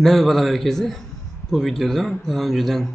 Merhabalar herkese. Bu videoda daha önceden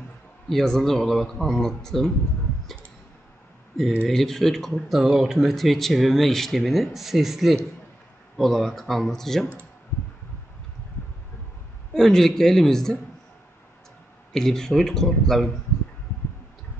yazılı olarak anlattığım e, elipsoid kodları ve otometre çevirme işlemini sesli olarak anlatacağım. Öncelikle elimizde elipsoid kodların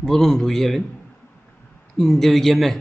bulunduğu yerin indirgeme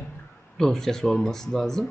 dosyası olması lazım.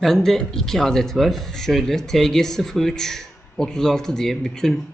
Bende iki adet var. Şöyle TG03 36 diye bütün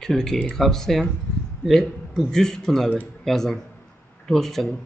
Türkiye'yi kapsayan ve bu güz pınarı yazan dosyanın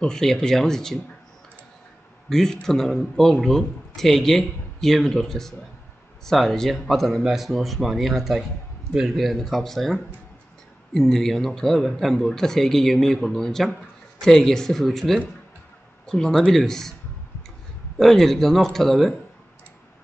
dosya yapacağımız için güz pınarının olduğu TG 20 dosyası var. Sadece Adana, Mersin, Osmaniye, Hatay bölgelerini kapsayan indirgeme noktaları var. Ben burada TG 20'yi kullanacağım. TG 03'ü de kullanabiliriz. Öncelikle noktaları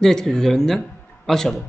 Netgrid üzerinden açalım.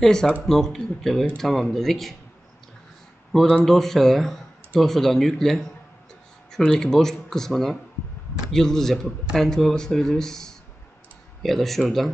Hesap nokta yükle tamam dedik. Buradan dosyaya dosyadan yükle. Şuradaki boşluk kısmına yıldız yapıp enter'a basabiliriz. Ya da şuradan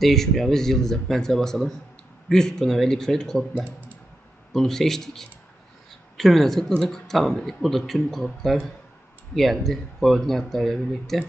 değişmiyor. Biz yıldız yapıp enter'a basalım. Düz pınar ve elipsoid kodla. Bunu seçtik. Tümüne tıkladık. Tamam dedik. Burada tüm kodlar geldi. Koordinatlarla birlikte.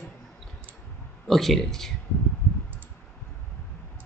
Okey dedik.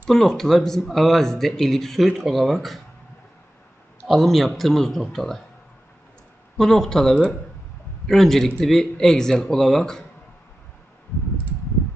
Bu noktalar bizim arazide elipsoid olarak alım yaptığımız noktalar. Bu noktaları öncelikle bir Excel olarak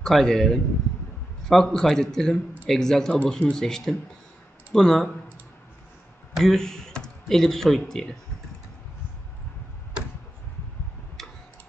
kaydedelim. Farklı kaydet dedim. Excel tablosunu seçtim. Buna 100 elipsoid diyelim.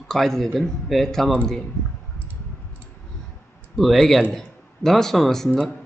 Kaydedelim ve tamam diyelim. Buraya geldi. Daha sonrasında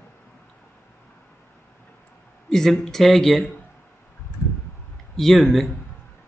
bizim TG 20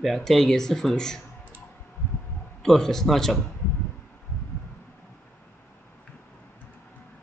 veya TG 03 dosyasını açalım.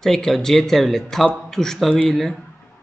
Tekrar CTRL ile Tab tuşları ile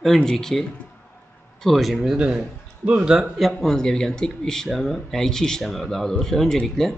önceki projemize dönelim. Burada yapmanız gereken tek bir işlem var. Yani iki işlem var daha doğrusu. Öncelikle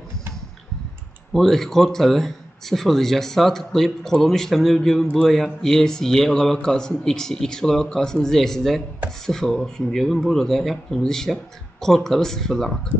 buradaki kodları sıfırlayacağız. Sağ tıklayıp kolon işlemleri diyorum. Buraya y'si y olarak kalsın, x'i x olarak kalsın, z'si de sıfır olsun diyorum. Burada da yaptığımız işlem kodları sıfırlamak.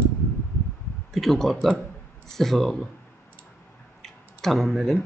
Bütün kodlar sıfır oldu. Tamam dedim.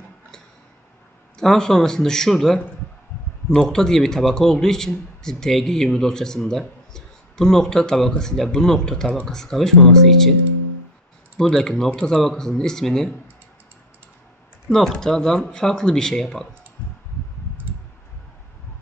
Daha sonrasında şurada nokta diye bir tabaka olduğu için bizim TG20 dosyasında bu nokta tabakasıyla bu nokta tabakası karışmaması için buradaki nokta tabakasının ismini noktadan farklı bir şey yapalım.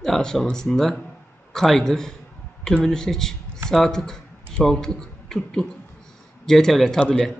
Daha sonrasında kaydır, tümünü seç, sağ tık, sol tık, tuttuk. CTRL tab ile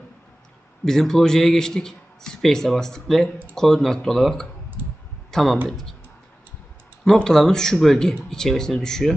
bizim projeye geçtik. Space'e bastık ve koordinat olarak tamam dedik. Noktalarımız şu bölge içerisine düşüyor.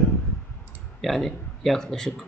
Yani yaklaşık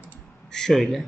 şöyle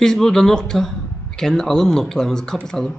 Biz burada nokta, kendi alım noktalarımızı kapatalım.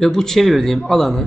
Ve bu çevirdiğim alanı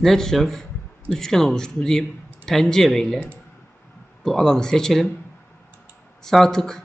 netsurf üçgen oluştur deyip pencereyle bu alanı seçelim. Sağ tık.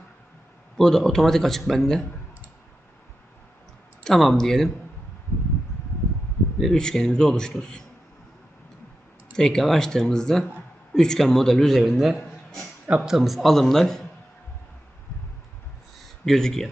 Burada otomatik açık bende. Tamam diyelim. Ve üçgenimizi oluştursun. Tekrar açtığımızda üçgen model üzerinde yaptığımız alımlar gözüküyor.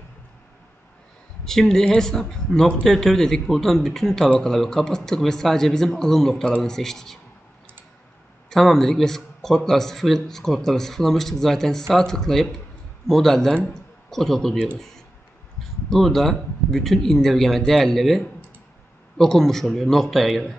Şimdi hesap nokta ötürü dedik. Buradan bütün tabakaları kapattık ve sadece bizim alım noktalarını seçtik. Tamam dedik ve kodlar sıfır, kodları sıfırlamıştık. Zaten sağ tıklayıp modelden kod oku diyoruz. Burada bütün indirgeme değerleri okunmuş oluyor noktaya göre.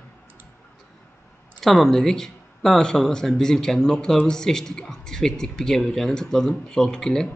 Tamam dedik. Daha sonrasında bizim kendi noktalarımızı seçtik. Aktif ettik. Bir kere tıkladım. Sol tık ile.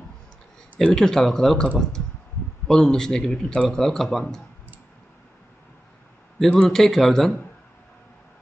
Ve bütün tabakaları kapattım. Onun dışındaki bütün tabakalar kapandı. Ve bunu tekrardan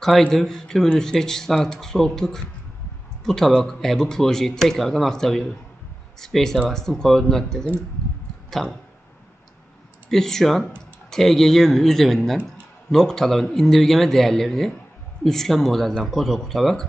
kaydır, tümünü seç, sağ tık, sol tık. Bu tabak, e, bu projeyi tekrardan aktarıyorum. Space'e bastım, koordinat dedim. Tamam. Biz şu an TG20 üzerinden noktaların indirgeme değerlerini üçgen modelden kod okutarak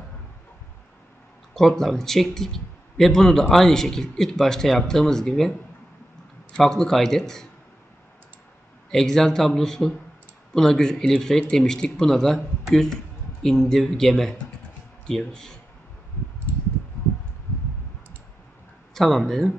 kodlarını çektik ve bunu da aynı şekilde ilk başta yaptığımız gibi farklı kaydet. Excel tablosu. Buna güz elipsoid demiştik. Buna da güz indirgeme diyoruz. Tamam dedim.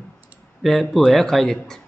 Ve buraya kaydettim.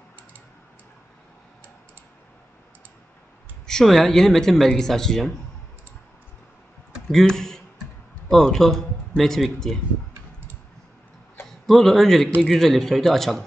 Şuraya yeni metin belgesi açacağım. Güz Auto Metrik diye. Burada öncelikle güzel ellipsoidu açalım.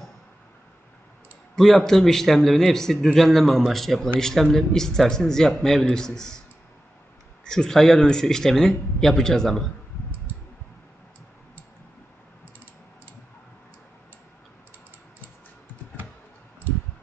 Bu yaptığım işlemlerin hepsi düzenleme amaçlı yapılan işlemler. İsterseniz yapmayabilirsiniz. Şu sayıya dönüşü işlemini yapacağız ama.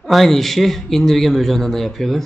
Aynı işi indirgeme üzerinden de yapıyorum.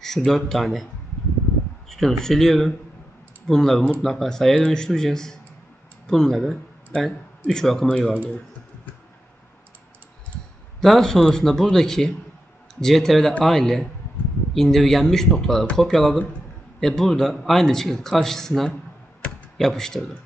Şu dört tane sütunu siliyorum. Bunları mutlaka sayıya dönüştüreceğiz. Bunları ben 3 rakama yuvarlıyorum. Daha sonrasında buradaki CTRL A ile indirgenmiş noktaları kopyaladım ve burada aynı şekilde karşısına yapıştırdım.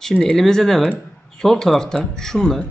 Şimdi elimizde ne var? Sol tarafta şunlar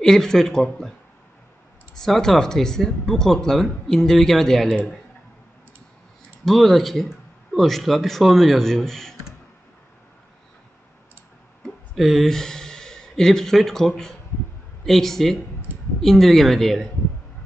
elipsoid kodlar. Sağ tarafta ise bu kodların indirgeme değerleri. Buradaki boşluğa bir formül yazıyoruz. Ee, elipsoid kod eksi indirgeme değeri.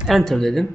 Enter dedim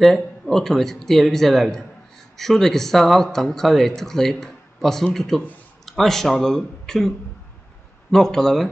ve otomatik değeri bize verdi. Şuradaki sağ alttan kareye tıklayıp basılı tutup aşağı doğru tüm noktalara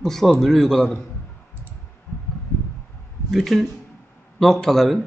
bu formülü uyguladım. Bütün noktaların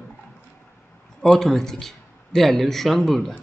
otomatik değerleri şu an burada.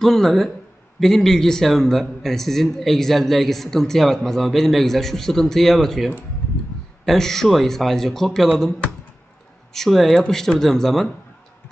Bunları benim bilgisayarımda yani sizin Excel'deki sıkıntı yaratmaz ama benim Excel şu sıkıntıyı yaratıyor. Ben şurayı sadece kopyaladım. Şuraya yapıştırdığım zaman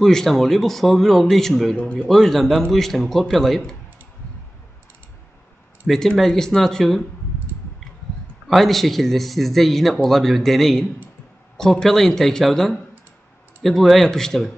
bu işlem oluyor. Bu formül olduğu için böyle oluyor. O yüzden ben bu işlemi kopyalayıp metin belgesine atıyorum. Aynı şekilde sizde yine olabilir. Deneyin. Kopyalayın tekrardan ve buraya yapıştırın.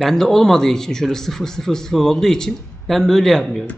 Bende olmadığı için şöyle 0 0 0 olduğu için ben böyle yapmıyorum.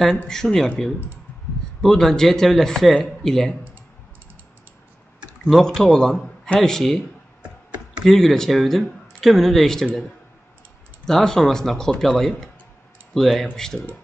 Ben şunu yapıyorum. Buradan CTRL F ile nokta olan her şeyi virgüle çevirdim. Tümünü değiştir dedim. Daha sonrasında kopyalayıp buraya yapıştırdım.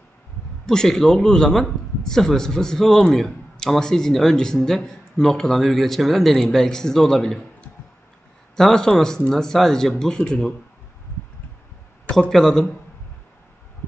Bu şekilde olduğu zaman 0 0 0 olmuyor. Ama siz yine öncesinde noktadan virgüle çevirmeden deneyin. Belki sizde olabilir. Daha sonrasında sadece bu sütunu kopyaladım.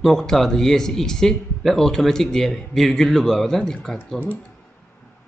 Nokta adı y'si x'i ve otomatik değeri. Virgüllü bu arada dikkatli olun.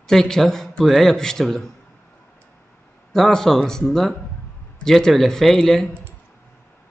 Tekrar buraya yapıştırdım. Daha sonrasında CTRL F ile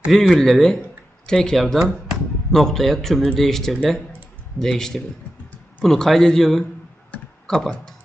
virgülleri tekrardan noktaya tümünü değiştirle değiştirdim. Bunu kaydediyorum. Kapattım.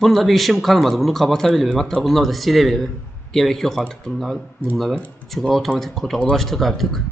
Bununla bir işim kalmadı. Bunu kapatabilirim. Hatta bunları da silebilirim. Gerek yok artık bunlar, bunlara. Çünkü otomatik koda ulaştık artık.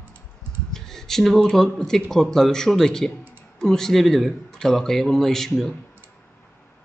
Şimdi bu otomatik kodları şuradaki bunu silebilirim. Bu tabakayı. Bununla işim yok.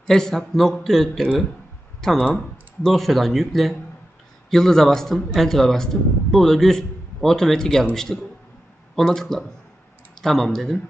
Hesap nokta ötürü tamam. Dosyadan yükle. Yıldıza bastım. Enter'a bastım. Burada göz otomatik yazmıştık. Ona tıkladım. Tamam dedim.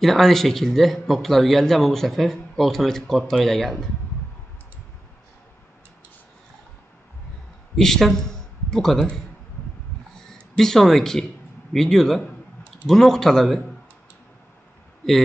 Yine aynı şekilde noktalar geldi ama bu sefer otomatik kodlarıyla geldi. İşlem bu kadar. Bir sonraki videoda bu noktaları e,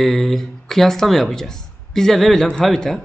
kıyaslama yapacağız. Bize verilen harita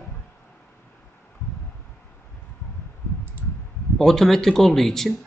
otomatik olduğu için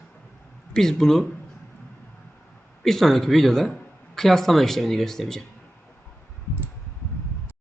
biz bunu bir sonraki videoda kıyaslama işlemini göstereceğim.